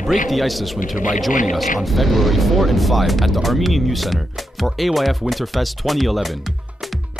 Break the ice this winter by joining us on February 4 and 5 at the Armenian Youth Center for AYF Winterfest 2011.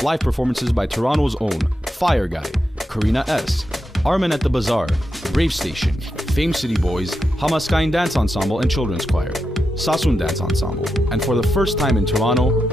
Live performances by Toronto's own Fire Guy, Karina Es, Armen at the Bazaar, Bravestation, Fame City Boiz, Hamazkayin Dance Ensemble and Children's Choir, Sassoun Dance Ensemble, and for the first time in Toronto,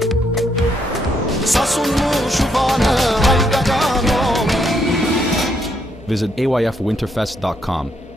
visit ayfwinterfest.com